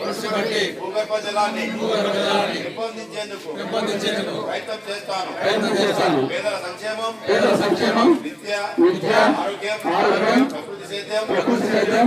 ఒడిసిపట్టి భూగర్భ జలాన్ని పెంపొందించేందుకు ప్రయత్నం చేస్తాను. పేదల సంక్షేమం విద్య ఆరోగ్యం ప్రకృతి సేద్యం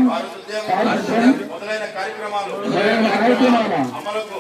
పారిశుద్ధ్యం మొదలైన కార్యక్రమాలు అమలుకు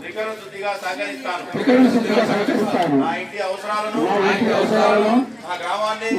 త్రికరణ శుద్ధిగా సహకరిస్తాను. నా ఇంటి అవసరాలను నా గ్రామాన్ని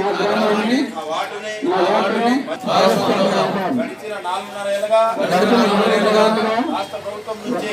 నా వార్డుని గడిచిన నాలుగున్నర ఏళ్ళగా రాష్ట్ర ప్రభుత్వం నుంచి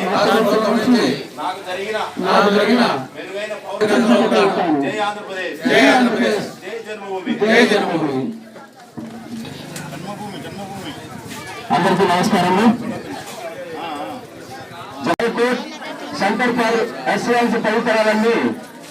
నాకు జరిగిన మెరుగైన పౌరత్వం జై ఆంధ్రప్రదేశ్. జై ఆంధ్రప్రదేశ్. జై జన్మభూమి. జై జన్మభూమి జన్మభూమి జన్మభూమి అందరికీ నమస్కారము జైకోట్ సెంటర్ ఫర్ ఎస్ఎల్సి పరికరాలన్నీ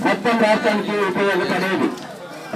మొత్తం రాష్ట్రానికి ఉపయోగపడేది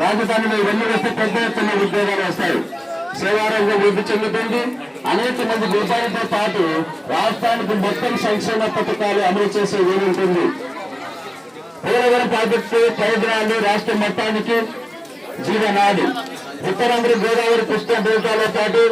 రాజధానిలో ఇవన్నీ వస్తే పెద్ద ఎత్తున ఉద్యోగాలు వస్తాయి. సేవారంగం వృద్ధి చెందుతుంది. అనేక మంది ఉపాధితో పాటు రాష్ట్రానికి మొత్తం సంక్షేమ పథకాలు అమలు చేసే వీలుంటుంది పోలవరం ప్రాజెక్టు ప్రయోజనాలు రాష్ట్ర మొత్తానికి జీవనాడి. ఉత్తరాంధ్ర గోదావరి కృష్ణ డెల్టాలో పాటు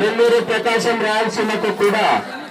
నెల్లూరు ప్రకాశం రాయలసీమకు కూడా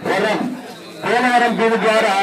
వరం. పోలవరం దీని ద్వారా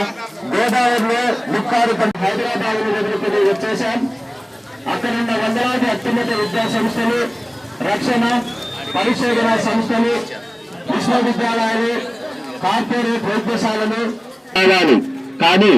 గోదావరిలో ముక్కారు పంట హైదరాబాద్ వదులుకొని వచ్చేసాం అక్కడ ఉన్న వందలాది అత్యున్నత విద్యా సంస్థలు రక్షణ పరిశోధన సంస్థలు విశ్వవిద్యాలయాలు కార్పొరేట్ వైద్యశాలలు. కావాలి కానీ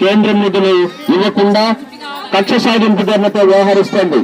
కేంద్రం నిధులు ఇవ్వకుండా కక్ష సాధింపు ధరలతో వ్యవహరిస్తోంది.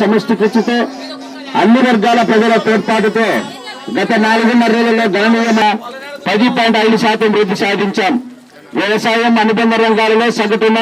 సమష్టి కృషితో అన్ని వర్గాల ప్రజల తోడ్పాటుతో గత నాలుగున్నరేళ్ళలో గణనీయమైన పది పాయింట్ ఐదు శాతం వృద్ధి సాధించాం. వ్యవసాయం అనుబంధ రంగాలలో సగటున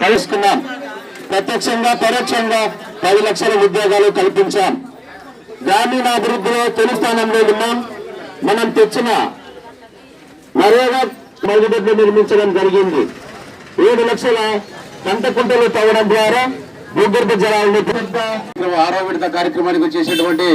కలుసుకున్నాం. ప్రత్యక్షంగా పరోక్షంగా పది లక్షల ఉద్యోగాలు కల్పించాం. గ్రామీణాభివృద్ధిలో తొలి స్థానంలో ఉన్నాం. మనం తెచ్చిన నరేగా మరుగుదొడ్లు నిర్మించడం జరిగింది. ఏడు లక్షల పంట కుంటలు తవ్వడం ద్వారా భూగర్భ జలాలను ఆరో విడత కార్యక్రమానికి వచ్చేసినటువంటి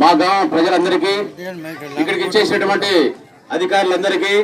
మా గ్రామ ప్రజలందరికీ ఇక్కడికి ఇచ్చేసినటువంటి అధికారులందరికీ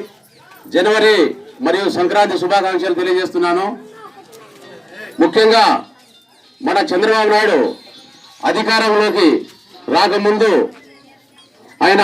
జనవరి మరియు సంక్రాంతి శుభాకాంక్షలు తెలియజేస్తున్నాను. ముఖ్యంగా మన చంద్రబాబు నాయుడు అధికారంలోకి రాకముందు ఆయన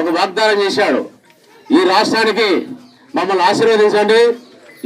ఒక వాగ్దానం చేశాడు. ఈ రాష్ట్రానికి మమ్మల్ని ఆశీర్వదించండి.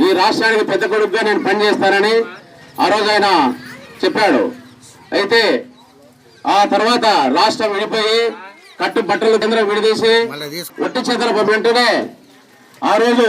ఈ రాష్ట్రానికి పెద్ద కొడుకుగా నేను పనిచేస్తానని ఆ రోజు ఆయన చెప్పాడు. అయితే ఆ తర్వాత రాష్ట్రం విడిపోయి కట్టు బట్టలు కేంద్రం విడిదీసి ఒట్టి చేతుల వెంటనే ఆ రోజు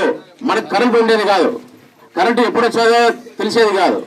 మనకు కరెంటు ఉండేది కాదు. కరెంటు ఎప్పుడు వచ్చేదో తెలిసేది కాదు.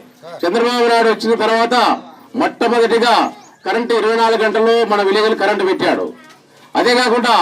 చంద్రబాబు నాయుడు వచ్చిన తర్వాత మొట్టమొదటిగా కరెంటు ఇరవై నాలుగు గంటలు మన విలేజ్లో కరెంటు పెట్టాడు. అదే కాకుండా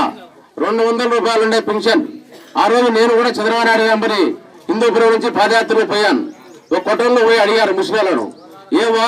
రెండు వందల రూపాయలు ఉండే పెన్షన్. ఆ రోజు నేను కూడా చంద్రబాబు నాయుడు వెంబడి హిందూపురం నుంచి పాదయాత్రలు పోయాను. ఒక కొట్టంలో పోయి అడిగారు ముస్లింలను ఏవా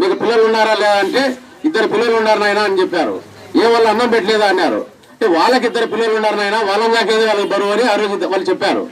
మీకు పిల్లలు ఉన్నారా లేదా అంటే ఇద్దరు పిల్లలు ఉన్నారు నాయన అని చెప్పారు. ఏ వాళ్ళు అన్నం పెట్టలేదా అన్నారు. అంటే వాళ్ళకి ఇద్దరు పిల్లలు ఉన్నారు నాయన వాళ్ళని దాకేది వాళ్ళకి బరువు అని ఆ రోజు వాళ్ళు చెప్పారు.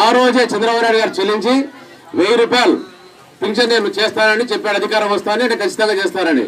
ఆ రోజే చంద్రబాబు నాయుడు గారు చెల్లించి వెయ్యి రూపాయలు పింఛన్ నేను చేస్తానని చెప్పాడు అధికారం వస్తానని అంటే ఖచ్చితంగా చేస్తానని.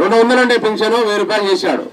రెండు వందలంటే పింఛను వెయ్యి రూపాయలు చేశాడు.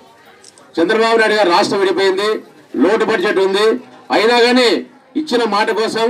చంద్రబాబు నాయుడు గారు రాష్ట్రం విడిపోయింది లోటు బడ్జెట్ ఉంది. అయినా కానీ ఇచ్చిన మాట కోసం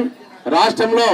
రాష్ట్రంలో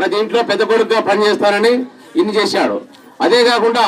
ప్రతి ఇంట్లో పెద్ద కొడుకుగా పనిచేస్తానని ఇన్ని చేశాడు. అదే కాకుండా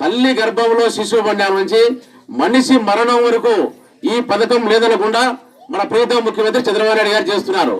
తల్లి గర్భంలో శిశువు బండాల నుంచి మనిషి మరణం వరకు ఈ పథకం లేదనకుండా మన ప్రీతం ముఖ్యమంత్రి చంద్రబాబు నాయుడు గారు చేస్తున్నారు.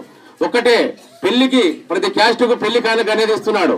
ఒకటే పెళ్ళికి ప్రతి క్యాస్ట్కు పెళ్ళి కానుక అనేది ఇస్తున్నాడు.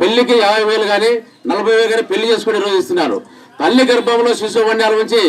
పెళ్ళికి యాభై వేలు కానీ నలభై వేలు కానీ పెళ్ళి చేసుకుని రోజు ఇస్తున్నారు. తల్లి గర్భంలో శిశువు పండాల నుంచి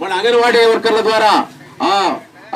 మన అంగన్వాడీ వర్కర్ల ద్వారా ఆ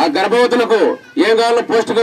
ఆ గర్భవతులకు ఏం కావాలో పౌష్టిక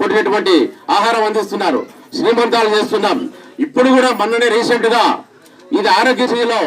కొట్టినటువంటి ఆహారం అందిస్తున్నారు. శ్రీమంతాలు చేస్తున్నాం. ఇప్పుడు కూడా మొన్ననే రీసెంట్గా ఇది ఆరోగ్యశ్రీలో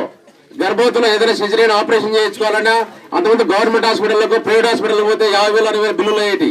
గర్భవతులు ఏదైనా సిజరీన్ ఆపరేషన్ చేయించుకోవాలన్నా అంతకుముందు గవర్నమెంట్ హాస్పిటల్లకు ప్రైవేట్ హాస్పిటల్కి పోతే యాభై వేలు అరవై వేలు బిల్లులు అయ్యేటి.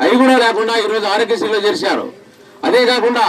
అవి కూడా లేకుండా ఈరోజు ఆరోగ్యశ్రీలో చేశారు అదే కాకుండా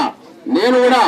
నేను కూడా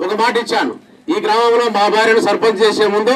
ఒక మాట ఇచ్చాను. ఈ గ్రామంలో మా భార్యను సర్పంచ్ చేసే ముందు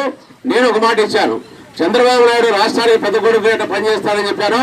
నేను ఒక మాట ఇచ్చాను. చంద్రబాబు నాయుడు రాష్ట్రానికి పెద్ద కొడుకు పనిచేస్తానని చెప్పాను.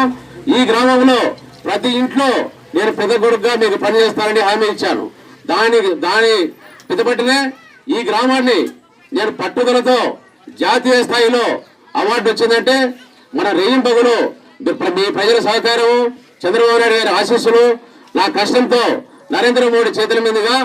ఈ గ్రామంలో ప్రతి ఇంట్లో నేను పెద్ద కొడుకుగా మీకు పనిచేస్తానని హామీ ఇచ్చాను. దాని దాని పెద్దపట్టినే ఈ గ్రామాన్ని నేను పట్టుదలతో జాతీయ స్థాయిలో అవార్డు వచ్చిందంటే మన రేయింపగులు మీ ప్రజల సహకారము చంద్రబాబు నాయుడు గారి ఆశీస్సులు నా కష్టంతో నరేంద్ర మోడీ చేతుల మీదుగా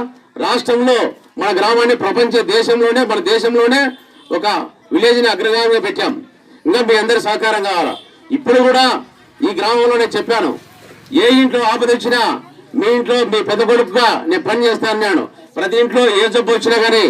రాష్ట్రంలో మన గ్రామాన్ని ప్రపంచ దేశంలోనే మన దేశంలోనే ఒక విలేజ్ని అగ్రగామిగా పెట్టాం. ఇంకా మీ అందరి సహకారం కావాలా? ఇప్పుడు కూడా ఈ గ్రామంలో నేను చెప్పాను. ఏ ఇంట్లో ఆపద వచ్చినా మీ ఇంట్లో మీ పెద్ద కొడుకుగా నేను పని చేస్తాను నేను ప్రతి ఇంట్లో ఏ జబ్బు వచ్చినా కానీ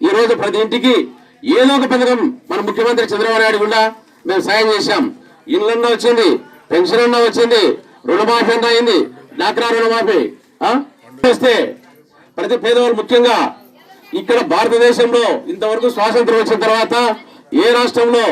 ఈరోజు ప్రతి ఇంటికి ఏదో ఒక పథకం మన ముఖ్యమంత్రి చంద్రబాబు నాయుడు కూడా మేము సాయం చేశాం. ఇళ్ళన్నా వచ్చింది పెన్షన్ అన్నా వచ్చింది రుణమాఫీ అన్నా అయింది. డాక్రా రుణమాఫీ వస్తే ప్రతి పేదవాళ్ళు ముఖ్యంగా ఇక్కడ భారతదేశంలో ఇంతవరకు స్వాతంత్రం వచ్చిన తర్వాత ఏ రాష్ట్రంలో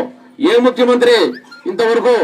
ఏ ముఖ్యమంత్రి ఇంతవరకు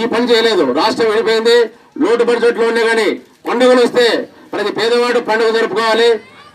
ఈ పని చేయలేదు. రాష్ట్రం వెళ్ళిపోయింది లోటు బడ్జెట్లో ఉండే కానీ పండుగలు వస్తే ప్రతి పేదవాడు పండుగ జరుపుకోవాలి.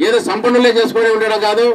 ఏదో సంపన్నులే చేసుకొని ఉండడం కాదు.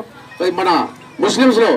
మన ముస్లింస్లో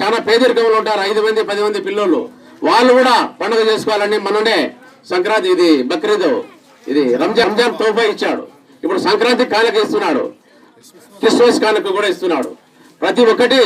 చాలా పేదరికంలో ఉంటారు. ఐదు మంది పది మంది పిల్లలు వాళ్ళు కూడా పండుగ చేసుకోవాలని మననే సంక్రాంతి ఇది బక్రీద్ ఇది రంజాన్ రంజాన్ తోఫా ఇచ్చాడు. ఇప్పుడు సంక్రాంతి కానుక ఇస్తున్నాడు. క్రిస్మస్ కానుక కూడా ఇస్తున్నాడు. ప్రతి ఒక్కటి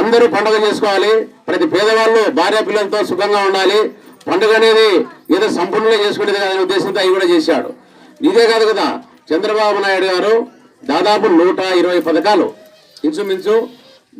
అందరూ పండుగ చేసుకోవాలి. ప్రతి పేదవాళ్ళు భార్య పిల్లలతో సుఖంగా ఉండాలి. పండుగ అనేది ఏదో సంపూర్ణంగా చేసుకునేది కాదనే ఉద్దేశంతో అవి కూడా చేశాడు. ఇదే కాదు కదా చంద్రబాబు నాయుడు గారు దాదాపు నూట ఇరవై పథకాలు ఇంచుమించు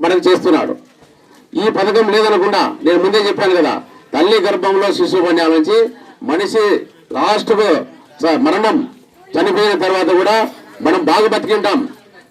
మనకు చేస్తున్నాడు. ఈ పథకం లేదనకుండా నేను ముందే చెప్పాను కదా తల్లి గర్భంలో శిశువు పన్యాల నుంచి మనిషి లాస్ట్ మరణం చనిపోయిన తర్వాత కూడా మనం బాగా బతికింటాం.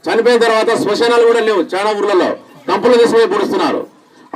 చనిపోయిన తర్వాత శ్మశానాలు కూడా లేవు చాలా ఊర్లలో. కంపులు తీసుకుపోయి పొడుస్తున్నారు.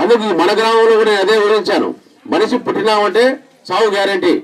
అందుకు ఈ మన గ్రామంలో కూడా నేను అదే వివరించాను. మనిషి పుట్టినామంటే చావు గ్యారంటీ.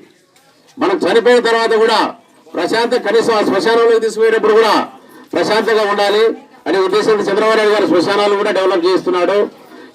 మనం చనిపోయిన తర్వాత కూడా ప్రశాంత కనీసం ఆ శ్మశానంలోకి తీసుకునేటప్పుడు కూడా ప్రశాంతంగా ఉండాలి. అనే ఉద్దేశంతో చంద్రబాబు నాయుడు గారు శ్మశానాలు కూడా డెవలప్ చేస్తున్నాడు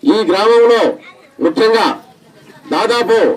ఈ గ్రామంలో ముఖ్యంగా దాదాపు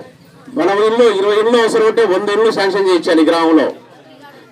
మన ఇల్లు ఇరవై ఇళ్ళు అవసరం ఉంటే వంద ఇళ్ళు శాంక్షన్ చేయించాను ఈ గ్రామంలో.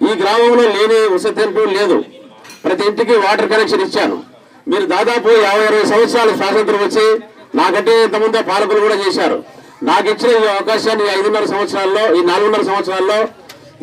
ఈ గ్రామంలో లేని వసతి లేదు. ప్రతి ఇంటికి వాటర్ కనెక్షన్ ఇచ్చాను మీరు దాదాపు యాభై అరవై సంవత్సరాలు స్వాతంత్రం వచ్చి నాకంటే ఇంతకుముందే పాలకులు కూడా చేశారు. నాకు ఇచ్చిన ఈ అవకాశాన్ని ఈ ఐదున్నర సంవత్సరాల్లో ఈ నాలుగున్నర సంవత్సరాల్లో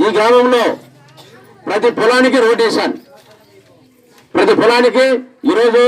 ఈ గ్రామంలో ప్రతి పొలానికి రోడ్ వేశాను ప్రతి పొలానికి ఈరోజు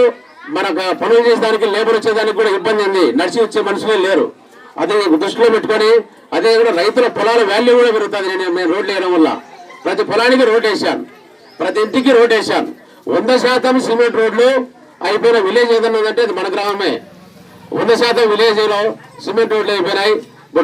మన పనులు చేసేదానికి లేబర్ వచ్చేదానికి కూడా ఇబ్బంది ఉంది. నడిచి వచ్చే మనుషులే లేరు. అదే దృష్టిలో పెట్టుకొని అదే కూడా రైతుల పొలాల వాల్యూ కూడా పెరుగుతుంది. నేను మేము రోడ్లు వేయడం వల్ల ప్రతి పొలానికి రోడ్ వేశాను ప్రతి ఇంటికి రోడ్ వేశాను వంద శాతం సిమెంట్ రోడ్లు అయిపోయిన విలేజ్ ఏదన్నా ఉందంటే అది మన గ్రామమే. వంద శాతం విలేజ్లో సిమెంట్ రోడ్లు అయిపోయినాయి.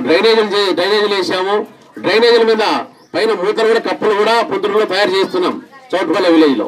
డ్రైనేజీలు డ్రైనేజీలు వేసాము. డ్రైనేజీల మీద పైన మూతలు కూడా కప్పులు కూడా పొద్దులో తయారు చేస్తున్నాం చౌటుపల్లి విలేజ్లో.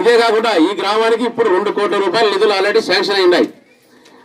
ఇదే కాకుండా ఈ గ్రామానికి ఇప్పుడు రెండు కోట్ల రూపాయల నిధులు ఆల్రెడీ శాంక్షన్ అయినాయి.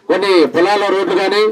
కొన్ని పొలాల రోడ్లు కానీ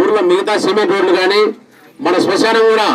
ఊర్లో మిగతా సిమెంట్ రోడ్లు కానీ మన శ్మశానం కూడా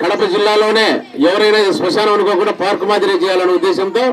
కడప జిల్లాలోనే ఎవరైనా శ్మశానం అనుకోకుండా పార్క్ మాదిరి చేయాలనే ఉద్దేశంతో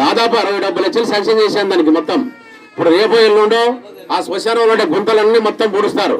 దాదాపు అరవై డెబ్బై లక్షలు శాంక్షన్ చేశాను దానికి మొత్తం. ఇప్పుడు రేపు ఎల్లుండో ఆ శ్మశానంలో ఉండే గుంతలన్నీ మొత్తం పూడుస్తారు.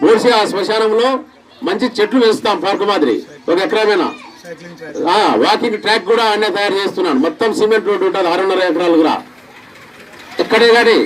పూడ్చి ఆ శ్మశానంలో మంచి చెట్లు వేస్తాం పార్క్ మాదిరి. ఒక ఎకరమేనా? వాకింగ్ ట్రాక్ కూడా అన్నీ తయారు చేస్తున్నాను మొత్తం సిమెంట్ రోడ్డు ఉంటుంది ఆరున్నర ఎకరాలు కూడా. ఎక్కడే కానీ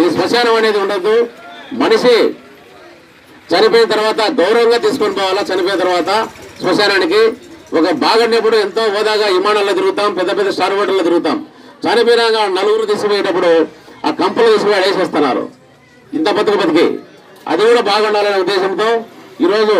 ఈ శ్మశానం అనేది ఉండదు. మనిషి చనిపోయిన తర్వాత గౌరవంగా తీసుకొని పోవాలా? చనిపోయిన తర్వాత శ్మశానానికి ఒక బాగున్నప్పుడు ఎంతో హోదాగా విమానాల్లో తిరుగుతాం పెద్ద పెద్ద స్టార్ హోటల్లో తిరుగుతాం. చనిపోయినాక నలుగురు తీసుకుపోయేటప్పుడు ఆ కంపలు తీసుకుపోయి అడేసేస్తున్నారు ఇంత బతుకు బతికి. అది కూడా బాగుండాలనే ఉద్దేశంతో ఈరోజు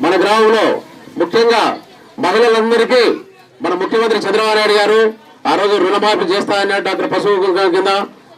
మన గ్రామంలో ముఖ్యంగా మహిళలందరికీ మన ముఖ్యమంత్రి చంద్రబాబు నాయుడు గారు ఆ రోజు రుణమాఫీ చేస్తా అన్నాడు డాక్టర్ పశువు కింద.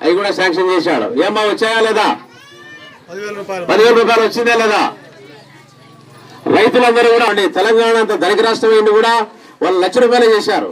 అవి కూడా శాంక్షన్ చేశాడు. ఏమా వచ్చాయా లేదా? పదివేల రూపాయలు వచ్చిందా లేదా? రైతులందరూ కూడా అండి తెలంగాణ అంత ధనిక రాష్ట్రం అయింది కూడా వాళ్ళు లక్ష రూపాయలు చేశారు.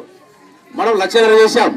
మనం లక్షన్నర చేశాం.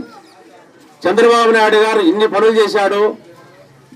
చంద్రబాబు నాయుడు గారు ఇన్ని పనులు చేశాడు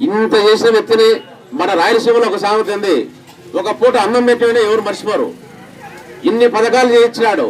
ఇంత చేసిన వ్యక్తిని మన రాయలసీమలో ఒక సామెత ఉంది. ఒక పూట అన్నం పెట్టిన ఎవరు మర్చిపోరు. ఇన్ని పథకాలు చేయించినాడు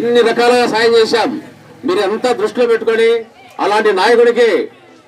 ఇన్ని రకాలుగా సాయం చేశాం. మీరు ఎంత దృష్టిలో పెట్టుకొని అలాంటి నాయకుడికి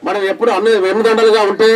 మనం ఎప్పుడు అన్ని వెన్నుదండలుగా ఉంటే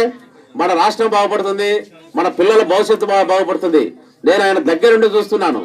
మన రాష్ట్రం బాగుపడుతుంది మన పిల్లల భవిష్యత్తు బాగుపడుతుంది. నేను ఆయన దగ్గరుండి చూస్తున్నాను.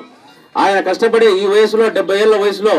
ఆయన కష్టపడి ఈ వయసులో డెబ్బై ఏళ్ళ వయసులో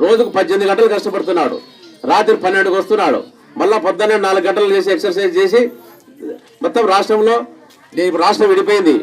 రోజుకు పద్దెనిమిది గంటలు కష్టపడుతున్నాడు. రాత్రి పన్నెండుకి వస్తున్నాడు. మళ్ళీ పొద్దున్నే నాలుగు గంటలు చేసి ఎక్సర్సైజ్ చేసి మొత్తం రాష్ట్రంలో ఇప్పుడు రాష్ట్రం విడిపోయింది.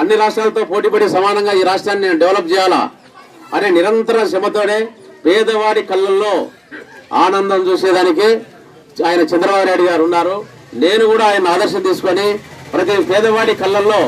అన్ని రాష్ట్రాలతో పోటీపడి సమానంగా ఈ రాష్ట్రాన్ని నేను డెవలప్ చేయాలా అనే నిరంతర శ్రమతోనే పేదవాడి కళ్ళల్లో ఆనందం చూసేదానికి ఆయన చంద్రబాబు నాయుడు గారు ఉన్నారు. నేను కూడా ఆయన ఆదర్శం తీసుకొని ప్రతి పేదవాడి కళ్ళల్లో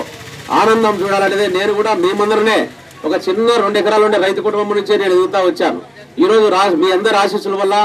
ఆనందం చూడాలనేది నేను కూడా మీ ముందరనే ఒక చిన్న రెండు ఎకరాలు ఉండే రైతు కుటుంబం నుంచే నేను ఎదుగుతా వచ్చాను. ఈరోజు రా మీ అందరి ఆశీస్సుల వల్ల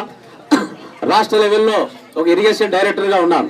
రాష్ట్ర లెవెల్లో ఒక ఇరిగేషన్ డైరెక్టర్గా ఉన్నాను.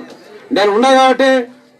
నేను ఉన్నా కాబట్టి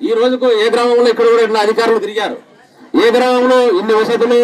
ఈ రోజుకు ఏ గ్రామంలో ఇక్కడ కూడా ఇట్లా అధికారులు తిరిగారు. ఏ గ్రామంలో ఇన్ని వసతులు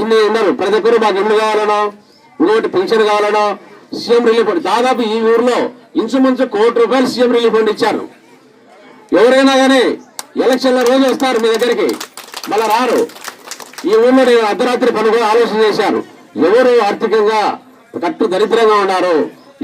ఇన్ని ఉన్నారు? ప్రతి ఒక్కరు మాకు ఇల్లు కావాలనో ఇంకొకటి పెన్షన్ కావాలనో సీఎం రిలీఫ్ ఫండ్. దాదాపు ఈ ఊర్లో ఇంచుమించు కోటి రూపాయలు సీఎం రిలీఫ్ ఫండ్ ఇచ్చారు. ఎవరైనా కానీ ఎలక్షన్ల రోజు వస్తారు మీ దగ్గరికి మళ్ళా రారు. ఈ ఊళ్ళో నేను అర్ధరాత్రి పనులు ఆలోచన చేశాను. ఎవరు ఆర్థికంగా కట్టు దరిద్రంగా ఉన్నారు?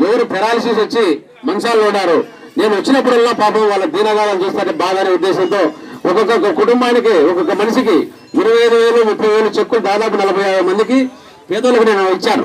ఎవరు పెరాలసిస్ వచ్చి మంచాల్లో ఉన్నారు? నేను వచ్చినప్పుడల్లా పాపం వాళ్ళ దీనగాలను చూస్తారంటే బాధ అనే ఉద్దేశంతో ఒక్కొక్క కుటుంబానికి ఒక్కొక్క మనిషికి ఇరవై ఐదు వేలు ముప్పై వేలు చెక్కులు దాదాపు నలభై యాభై మందికి పేదలకు నేను ఇచ్చాను.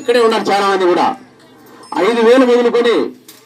ఇక్కడే ఉన్నారు చాలా మంది కూడా. ఐదు వేలు మిగులుకొని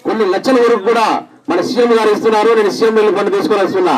కొన్ని లక్షల వరకు కూడా మన సీఎం గారు ఇస్తున్నారు. నేను సీఎం వెళ్ళి పని తీసుకొని వస్తున్నా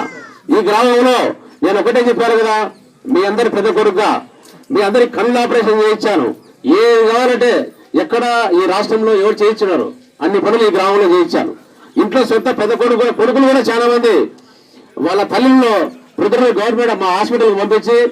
ఈ గ్రామంలో నేను ఒకటే చెప్పాను కదా మీ అందరి పెద్ద కొడుకుగా మీ అందరి కళ్ళు ఆపరేషన్ చేయించాను. ఏం కావాలంటే ఎక్కడ ఈ రాష్ట్రంలో ఎవరు చేయించున్నారు అన్ని పనులు ఈ గ్రామంలో చేయించారు. ఇంట్లో సొంత పెద్ద కొడుకు కొడుకులు కూడా చాలా మంది. వాళ్ళ తల్లిలో వృద్ధులు గవర్నమెంట్ మా హాస్పిటల్కి పంపించి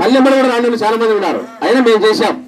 పల్లెమ్మడి కూడా రాని చాలా మంది ఉన్నారు. అయినా మేము చేశాం.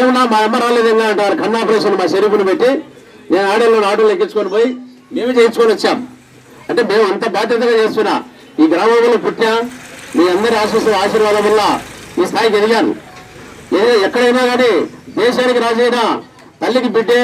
ఏమన్నా మా అమ్మ రాలేదు అంటారు కన్ను ఆపరేషన్ మా షరీఫ్ని పెట్టి నేను ఆడల్లో ఆటోలు ఎక్కించుకొని పోయి మేమే చేయించుకొని వచ్చాం. అంటే మేము అంత బాధ్యతగా చేస్తున్నా. ఈ గ్రామంలో పుట్టా మీ అందరి ఆశీస్సు ఆశీర్వాదం వల్ల ఈ స్థాయికి ఎదిగాను. ఏ- ఎక్కడైనా కానీ దేశానికి రాజయ్య తల్లికి బిడ్డే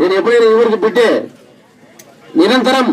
నేను ఎప్పుడైనా ఈ ఊరికి బిడ్డే. నిరంతరం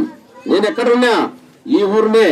నేను ఎక్కడున్నా ఈ ఊరినే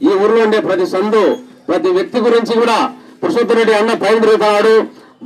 ఈ ఊరిలో ఉండే ప్రతి సందు ప్రతి వ్యక్తి గురించి కూడా పురుషోత్తమ రెడ్డి అన్న పైన తిరుగుతున్నాడు.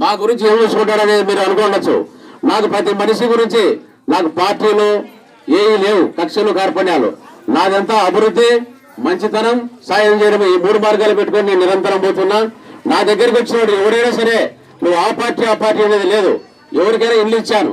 మా గురించి ఏం చూసుకుంటాడనేది మీరు అనుకోండొచ్చు నాకు ప్రతి మనిషి గురించి నాకు పార్టీలు ఏవి లేవు కక్షలు కార్పణ్యాలు. నాదంతా అభివృద్ధి మంచితనం సాయం చేయడం ఈ మూడు మార్గాలు పెట్టుకొని నేను నిరంతరం పోతున్నా. నా దగ్గరికి వచ్చినప్పుడు ఎవరైనా సరే నువ్వు ఆ పార్టీ ఆ పార్టీ అనేది లేదు. ఎవరికైనా ఇల్లు ఇచ్చాను.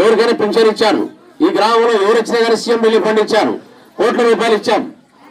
ఎవరికైనా పింఛన్ ఇచ్చాను. ఈ గ్రామంలో ఎవరు వచ్చినా కానీ సీఎం రిలీఫ్ ఫండ్ ఇచ్చాను కోట్ల రూపాయలు ఇచ్చాం.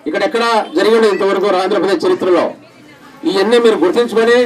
ఇక్కడ ఎక్కడా జరిగింది ఇంతవరకు ఆంధ్రప్రదేశ్ చరిత్రలో. ఇవన్నీ మీరు గుర్తించుకొని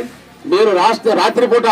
మీరు రాష్ట్ర రాత్రిపూట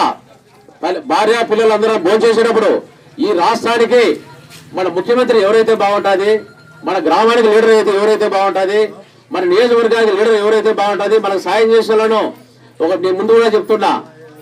భార్య పిల్లలందరూ భోజనం చేసేటప్పుడు ఈ రాష్ట్రానికి మన ముఖ్యమంత్రి ఎవరైతే బాగుంటుంది మన గ్రామానికి లీడర్ అయితే ఎవరైతే బాగుంటుంది మన నియోజకవర్గానికి లీడర్ ఎవరైతే బాగుంటుంది మనకు సాయం చేసేవాళ్ళను ఒక నేను ముందు కూడా చెప్తున్నా.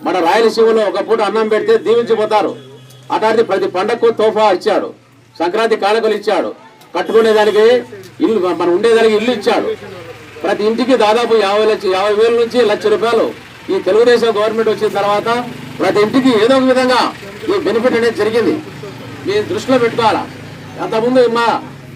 మన రాయలసీమలో ఒక పూట అన్నం పెడితే దీవించిపోతారు. అటాంటి ప్రతి పండగకు తోఫా ఇచ్చాడు. సంక్రాంతి కానుకలు ఇచ్చాడు. కట్టుకునేదానికి ఇల్లు మనం ఉండేదానికి ఇల్లు ఇచ్చాడు. ప్రతి ఇంటికి దాదాపు యాభై లక్ష యాభై వేల నుంచి లక్ష రూపాయలు ఈ తెలుగుదేశం గవర్నమెంట్ వచ్చిన తర్వాత ప్రతి ఇంటికి ఏదో ఒక విధంగా ఈ బెనిఫిట్ అనేది జరిగింది. మీరు దృష్టిలో పెట్టుకోవాలా? అంతకుముందు మా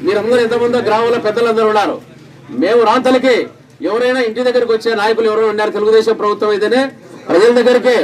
మీరందరూ ఎంతమందో గ్రామంలో పెద్దలందరూ ఉన్నారు. మేము రాంతలకి ఎవరైనా ఇంటి దగ్గరికి వచ్చే నాయకులు ఎవరైనా ఉన్నారు తెలుగుదేశం ప్రభుత్వం అయితేనే ప్రజల దగ్గరికి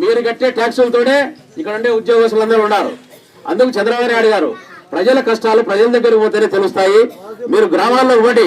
మీరు కట్టే ట్యాక్సులతోనే ఇక్కడ ఉండే ఉద్యోగస్తులందరూ ఉన్నారు. అందుకు చంద్రబాబు నాయుడు గారు ప్రజల కష్టాలు ప్రజల దగ్గర పోతేనే తెలుస్తాయి. మీరు గ్రామాల్లో ఇవ్వండి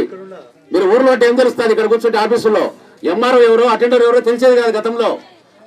మీరు ఊర్లో ఏం తెలుస్తుంది? ఇక్కడ కూర్చుంటే ఆఫీసులో ఎంఆర్ఓ ఎవరో అటెండర్ ఎవరో తెలిసేది కాదు గతంలో.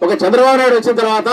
ఒక చంద్రబాబు నాయుడు వచ్చిన తర్వాత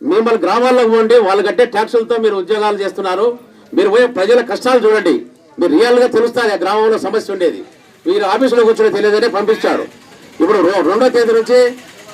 మిమ్మల్ని గ్రామాల్లోకి పోండి వాళ్ళు కట్టే ట్యాక్సులతో మీరు ఉద్యోగాలు చేస్తున్నారు. మీరు పోయి ప్రజల కష్టాలు చూడండి. మీరు రియల్గా ఆ గ్రామంలో సమస్య ఉండేది. మీరు ఆఫీసులో కూర్చొని తెలియదని పంపించారు ఇప్పుడు రెండో తేదీ నుంచి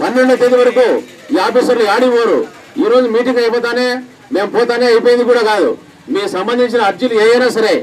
పన్నెండో తేదీ వరకు ఈ ఆఫీసర్లు ఆడిపోరు. ఈ రోజు మీటింగ్ అయిపోతానే మేము పోతానే అయిపోయింది కూడా కాదు. మీ సంబంధించిన అర్జీలు ఏవైనా సరే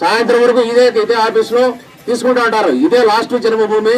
సాయంత్రం వరకు ఇదే ఇదే ఆఫీసులో తీసుకుంటూ ఉంటారు. ఇదే లాస్ట్ జన్మభూమి.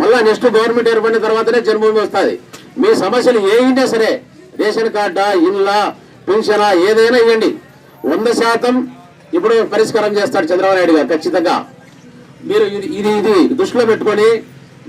మళ్ళా నెక్స్ట్ గవర్నమెంట్ ఏర్పడిన తర్వాతనే జన్మభూమి వస్తుంది. మీ సమస్యలు ఏమైనా సరే రేషన్ కార్డా ఇళ్ళ పెన్షనా ఏదైనా ఇవ్వండి. వంద శాతం ఇప్పుడు పరిష్కారం చేస్తాడు చంద్రబాబు నాయుడు గారు ఖచ్చితంగా. మీరు ఇది ఇది ఇది దృష్టిలో పెట్టుకొని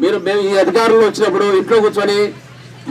మీరు మేము ఈ అధికారంలో వచ్చినప్పుడు ఇంట్లో కూర్చొని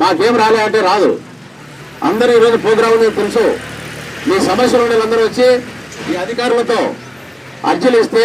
మాకేం రాలే అంటే రాదు. అందరూ ఈరోజు ప్రోగ్రామ్ తెలుసు. మీ సమస్యలు ఉండే వచ్చి ఈ అధికారులతో అర్జీలు ఇస్తే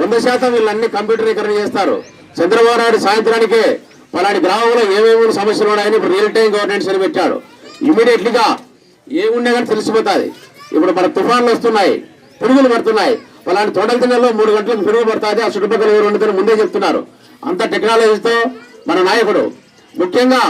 వంద శాతం వీళ్ళన్ని కంప్యూటరీకరణ చేస్తారు. చంద్రబాబు నాయుడు సాయంత్రానికే పలాంటి గ్రామంలో ఏమేమి సమస్యలు ఉన్నాయని ఇప్పుడు రియల్ టైం గవర్నెన్స్ అని పెట్టాడు. ఇమీడియట్లీగా ఏమున్నా కానీ తెలిసిపోతుంది. ఇప్పుడు మన తుఫాన్లు వస్తున్నాయి పురుగులు పడుతున్నాయి. అలాంటి తోటల జిల్లాలో మూడు గంటలకు పిడుగు పడుతుంది. ఆ చుట్టుపక్కల ఎవరు ఉండదని ముందే చెప్తున్నారు. అంత టెక్నాలజీతో మన నాయకుడు ముఖ్యంగా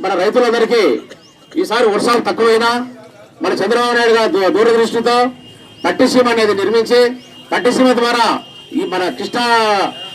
మన రైతులందరికీ ఈసారి వర్షాలు తక్కువైనా మన చంద్రబాబు నాయుడు గారు దూ- దూరదృష్టితో పట్టిసీమ అనేది నిర్మించి పట్టిసీమ ద్వారా ఈ మన కృష్ణా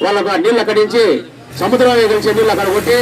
వాళ్ళకు ఆ నీళ్ళు అక్కడి నుంచి సముద్రం ఎగిరించే నీళ్ళు అక్కడ కొట్టి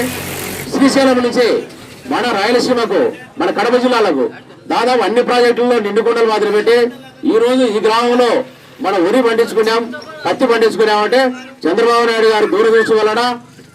శ్రీశైలం నుంచి మన రాయలసీమకు మన కడప జిల్లాలకు దాదాపు అన్ని ప్రాజెక్టుల్లో నిండుకొండలు మాదిరి పెట్టి ఈ రోజు ఈ గ్రామంలో మనం వరి పండించుకున్నాం పత్తి పండించుకున్నామంటే చంద్రబాబు నాయుడు గారి దూరదృష్టి వలన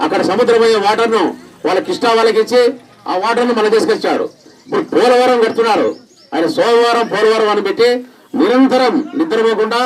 అక్కడ సముద్రమయ్యే వాటర్ను వాళ్ళకి ఇష్టం వాళ్ళకి ఇచ్చి ఆ వాటర్ను మన తీసుకొచ్చాడు. ఇప్పుడు పోలవరం కడుతున్నారు. ఆయన సోమవారం పోలవరం అని పెట్టి నిరంతరం నిద్రపోకుండా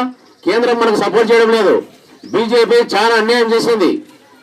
కేంద్రం మనకు సపోర్ట్ చేయడం లేదు. బీజేపీ చాలా అన్యాయం చేసింది.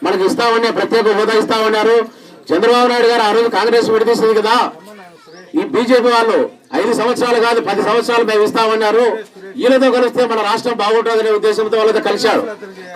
మనకి ఇస్తామని ప్రత్యేక హోదా ఇస్తామన్నారు. చంద్రబాబు నాయుడు గారు ఆ రోజు కాంగ్రెస్ విడదీసింది కదా. ఈ బీజేపీ వాళ్ళు ఐదు సంవత్సరాలు కాదు పది సంవత్సరాలు మేము ఇస్తామన్నారు. వీళ్ళతో కలిస్తే మన రాష్ట్రం బాగుంటుందనే ఉద్దేశంతో వాళ్ళతో కలిశారు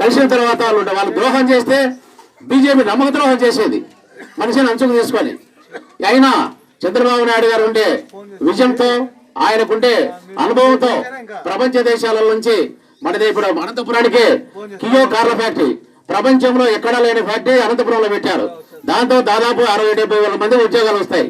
కలిసిన తర్వాత వాళ్ళు వాళ్ళు ద్రోహం చేస్తే బీజేపీ నమ్మక ద్రోహం చేసేది. మనిషిని అంచుకు తీసుకొని. అయినా చంద్రబాబు నాయుడు గారు ఉండే విజయంతో ఆయనకుండే అనుభవంతో ప్రపంచ దేశాల నుంచి మనది ఇప్పుడు అనంతపురానికి కియో కార్ల ఫ్యాక్టరీ. ప్రపంచంలో ఎక్కడా లేని ఫ్యాక్టరీ అనంతపురంలో పెట్టారు. దాంతో దాదాపు అరవై డెబ్బై వేల మంది ఉద్యోగాలు వస్తాయి.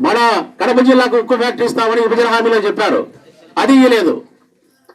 మన కడప జిల్లాకు ఉక్కు ఫ్యాక్టరీ ఇస్తామని విభజన హామీలో చెప్పారు. అది ఇయ్యలేదు.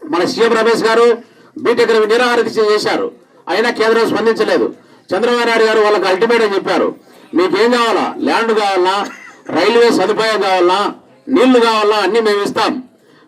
మన సీఎం రమేష్ గారు బీటెక్ నిరాహార దీక్ష చేశారు. అయినా కేంద్రం స్పందించలేదు. చంద్రబాబు నాయుడు గారు వాళ్ళకి అల్టిమేటం చెప్పారు. మీకేం కావాలా? ల్యాండ్ కావాలా? రైల్వే సదుపాయం కావాలా? నీళ్ళు కావాలా? అన్ని మేము ఇస్తాం.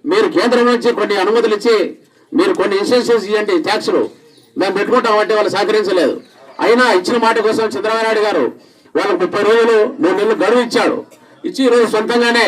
మీరు కేంద్రం నుంచి కొన్ని అనుమతులు ఇచ్చి మీరు కొన్ని ఇన్సెన్షన్స్ ఇవ్వండి ట్యాక్స్లు. మేము పెట్టుకుంటామంటే వాళ్ళు సహకరించలేదు. అయినా ఇచ్చిన మాట కోసం చంద్రబాబు నాయుడు గారు వాళ్ళకి ముప్పై రోజులు మూడు నెలలు గడువు ఇచ్చాడు. ఇచ్చి ఈ రోజు సొంతంగానే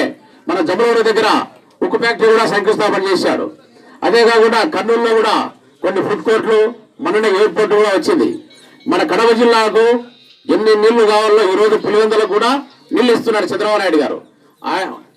మన జమలూరు దగ్గర ఉక్కు ఫ్యాక్టరీ కూడా శంకుస్థాపన చేశాడు అదే కాకుండా కర్నూలులో కూడా కొన్ని ఫుడ్ కోర్టులు మొన్ననే ఎయిర్పోర్ట్ కూడా వచ్చింది. మన కడప జిల్లాకు ఎన్ని నీళ్ళు కావాలో ఈ రోజు పులివెందులకు కూడా నీళ్ళు ఇస్తున్నారు చంద్రబాబు నాయుడు గారు.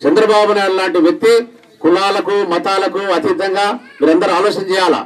చంద్రబాబు నాయుడు లాంటి వ్యక్తి కులాలకు మతాలకు అతీతంగా మీరందరూ ఆలోచన చేయాలా?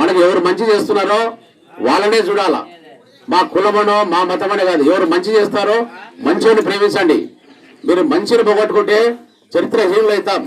మనకు ఎవరు మంచి చేస్తున్నారో వాళ్ళనే చూడాలా? మా కులమనో మా మతమనే కాదు ఎవరు మంచి చేస్తారో మంచిని ప్రేమించండి. మీరు మంచిని పోగొట్టుకుంటే చరిత్రహీనులు అవుతాం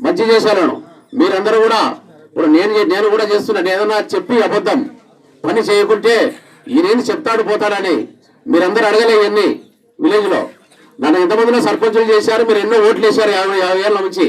మంచి చేశాను మీరందరూ కూడా ఇప్పుడు నేను నేను కూడా చేస్తున్నాను ఏదన్నా చెప్పి అబద్ధం. పని చేయకుంటే ఈయనేంది చెప్తాడు పోతాడని మీరందరూ అడగలే ఇవన్నీ విలేజ్లో. నన్ను ఎంతమందిలో సర్పంచులు చేశారు మీరు ఎన్నో ఓట్లు వేశారు యాభై యాభై ఏళ్ళ నుంచి.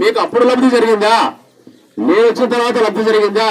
మీకు అప్పుడు లబ్ధి జరిగిందా? నేను వచ్చిన తర్వాత లబ్ధి జరిగిందా?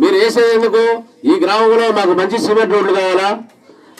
మీరు వేసేది ఎందుకు ఈ గ్రామంలో మాకు మంచి సిమెంట్ రోడ్లు కావాలా?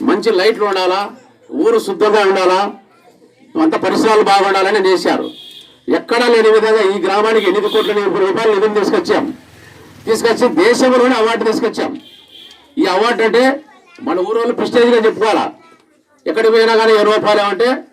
మంచి లైట్లు ఉండాలా? ఊరు శుద్ధంగా ఉండాలా? అంత పరిసరాలు బాగుండాలని చేశారు. ఎక్కడా లేని విధంగా ఈ గ్రామానికి ఎనిమిది కోట్ల ఎనిమిది రూపాయలు నిధులు తీసుకొచ్చాం. తీసుకొచ్చి దేశంలోనే అవార్డు తీసుకొచ్చాం. ఈ అవార్డు అంటే మన ఊరు వాళ్ళు ప్రెస్టేజ్గా చెప్పుకోవాలా? ఎక్కడికి పోయినా కానీ ఎవరు రూపాయలు అంటే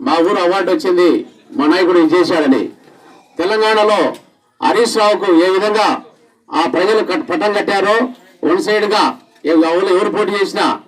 మా ఊరు అవార్డు వచ్చింది మా నాయకుడు చేశాడని. తెలంగాణలో హరీష్ రావుకు ఏ విధంగా ఆ ప్రజలు కట్- పట్టం కట్టారో వన్ సైడ్గా ఏ- ఎవరు ఎవరు పోటీ చేసినా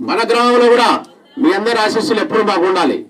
మన గ్రామంలో కూడా మీ అందరి ఆశీస్సులు ఎప్పుడు మాకు ఉండాలి.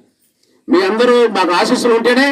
మీ అందరూ మాకు ఆశీస్సులు ఉంటేనే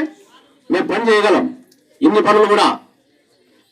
మేము పని చేయగలం. ఇన్ని పనులు కూడా.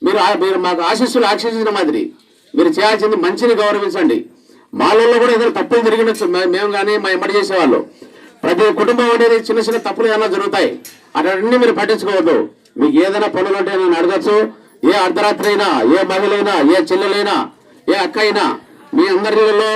మీరు మీరు మాకు ఆశీస్సులు ఆశీర్వదించిన మాదిరి. మీరు చేయాల్సింది మంచిని గౌరవించండి. మాలో కూడా ఏదైనా తప్పులు జరిగినచ్చు మేము కానీ మా ఎంబడి చేసేవాళ్ళు. ప్రతి కుటుంబం అనేది చిన్న చిన్న తప్పులు ఏమైనా జరుగుతాయి. అటన్నీ మీరు పట్టించుకోవద్దు. మీకు ఏదైనా పనులు ఉంటే నేను అడగచ్చు. ఏ అర్ధరాత్రి అయినా ఏ మహిళైనా ఏ చెల్లెలైనా ఏ అక్క అయినా మీ అందరిలో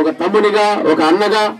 ఒక తమ్మునిగా ఒక అన్నగా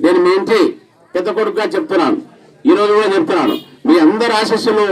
నేను మీ ఇంటి పెద్ద కొడుకుగా చెప్తున్నాను. ఈరోజు కూడా చెప్తున్నాను. మీ అందరి ఆశస్సులు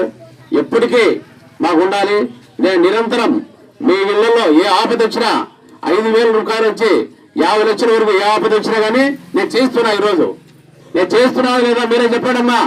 ఎప్పటికీ మాకు ఉండాలి. నేను నిరంతరం మీ ఇళ్ళలో ఏ ఆపద వచ్చినా ఐదు వేల రూపాయలు వచ్చి యాభై లక్షల వరకు ఏ ఆపద వచ్చినా కానీ నేను చేస్తున్నా ఈరోజు నేను చేస్తున్నా లేదా మీరే చెప్పాడమ్మా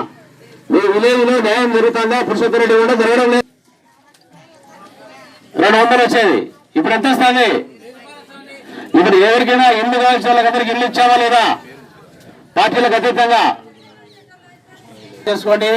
మీ విలేజ్లో న్యాయం జరుగుతుందా? పురుషోత్తమ రెడ్డి కూడా జరగడం లేదు. రెండు వందలు వచ్చేది. ఇప్పుడు ఎంత వస్తుంది? ఇప్పుడు ఎవరికైనా ఇల్లు కావాల్సిన వాళ్ళకి ఇల్లు ఇచ్చావా లేదా? పార్టీలకు అతీతంగా. చేసుకోండి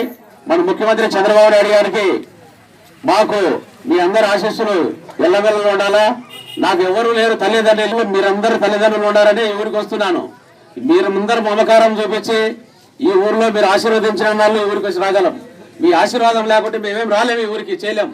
మన ముఖ్యమంత్రి చంద్రబాబు నాయుడు గారికి మాకు మీ అందరి ఆశీస్సులు ఎల్లవెల్లలో ఉండాలా? నాకు ఎవరు లేరు తల్లిదండ్రులు మీరందరూ తల్లిదండ్రులు ఉండాలని ఊరికి వస్తున్నాను. మీరు ముందర మమకారం చూపించి ఈ ఊర్లో మీరు ఆశీర్వదించిన వాళ్ళు ఈ ఊరికి వచ్చి రాగలం. మీ ఆశీర్వాదం లేకుంటే మేమేం రాలేము ఈ ఊరికి చేయలేం.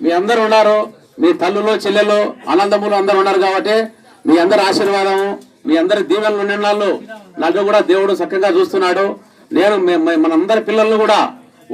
మీ అందరు ఉన్నారు మీ తల్లులు చెల్లెలు ఆనందములు అందరు ఉన్నారు కాబట్టి మీ అందరి ఆశీర్వాదం మీ అందరి దీవెనలు నిన్నాళ్ళు నాకు కూడా దేవుడు చక్కగా చూస్తున్నాడు. నేను మనందరి పిల్లలను కూడా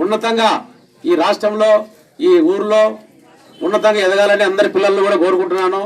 ఉన్నతంగా ఈ రాష్ట్రంలో ఈ ఊర్లో ఉన్నతంగా ఎదగాలని అందరి పిల్లలను కూడా కోరుకుంటున్నాను.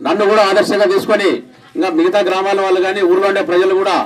నన్ను కూడా ఆదర్శంగా తీసుకొని ఇంకా మిగతా గ్రామాల వాళ్ళు కానీ ఊర్లో ఉండే ప్రజలు కూడా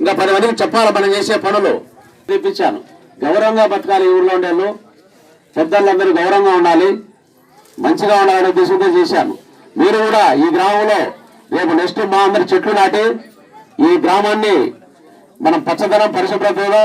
ఇంకా పది మందికి చెప్పాలి మనం చేసే పనులు? తెప్పించాను గౌరవంగా బతకాలి ఊర్లో ఉండే వాళ్ళు. పెద్దలందరూ గౌరవంగా ఉండాలి. మంచిగా ఉండాలనే ఉద్దేశంతో చేశాను. మీరు కూడా ఈ గ్రామంలో రేపు నెక్స్ట్ మా అందరి చెట్లు నాటి ఈ గ్రామాన్ని మనం పచ్చదనం పరిశుభ్రతలో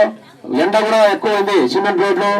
ఎండ కూడా ఎక్కువ ఉంది సిమెంట్ రోడ్లు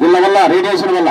దీని వల్ల రేడియేషన్ వల్ల.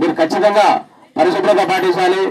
మీరు ఖచ్చితంగా పరిశుభ్రత పాటించాలి.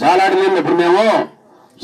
జాలాడి నీళ్ళు ఇప్పుడు మేము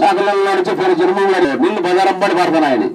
శాఖలలో నుంచి పోయిన జన్మంలో నీళ్ళు బజారంబడి పడుతున్నాయని.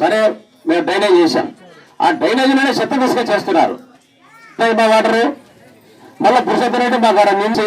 సరే మేము డ్రైనేజ్ చేశాం. ఆ డ్రైనేజీలోనే చెత్త తీసుకొని చేస్తున్నారు. మా వాటరు? మళ్ళీ పురుషోత్తరెడ్డి మా గారి నుంచి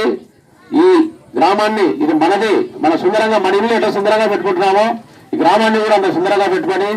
ఈ గ్రామాన్ని ఇది మనది మన సుందరంగా మన ఇల్లు ఎట్లా సుందరంగా పెట్టుకుంటున్నామో ఈ గ్రామాన్ని కూడా అంత సుందరంగా పెట్టుకొని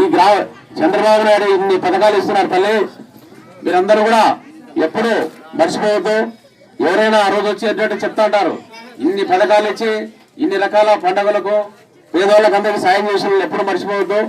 ఈ గ్రా చంద్రబాబు నాయుడు ఇన్ని పథకాలు ఇస్తున్నారు తల్లి. మీరందరూ కూడా ఎప్పుడు మర్చిపోవద్దు. ఎవరైనా ఆ రోజు వచ్చి చెప్తా ఉంటారు ఇన్ని పథకాలు ఇచ్చి ఇన్ని రకాల పండుగలకు పేదవాళ్ళకి అందరికీ సాయం చేసిన వాళ్ళు ఎప్పుడు మర్చిపోవద్దు.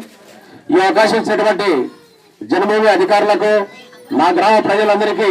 ఈ అవకాశం ఇచ్చినటువంటి జనభూమి అధికారులకు నా గ్రామ ప్రజలందరికీ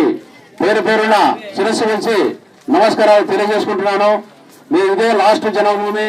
పేరు పేరున శిరస్సు ఉంచి నమస్కారాలు తెలియజేసుకుంటున్నాను. మీరు ఇదే లాస్ట్ జనభూమి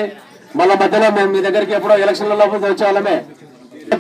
మళ్ళీ మధ్యలో మేము మీ దగ్గరికి ఎప్పుడో ఎలక్షన్లలో వచ్చే వాళ్ళమే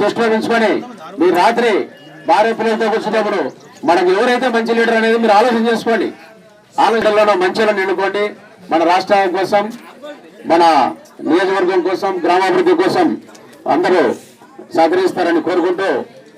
దృష్టిలో ఉంచుకొని మీరు రాత్రి భార్య పిల్లలతో కూర్చున్నప్పుడు మనకు ఎవరైతే మంచి లీడర్ అనేది మీరు ఆలోచన చేసుకోండి. ఆలోచనలోనూ మంచిలో నిండుకోండి. మన రాష్ట్రం కోసం మన నియోజకవర్గం కోసం గ్రామాభివృద్ధి కోసం అందరూ సహకరిస్తారని కోరుకుంటూ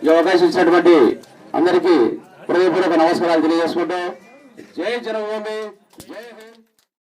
ఈ అవకాశం ఇచ్చినటువంటి అందరికీ హృదయపూర్వక నమస్కారాలు తెలియజేసుకుంటూ జై జనభూమి జై హింద్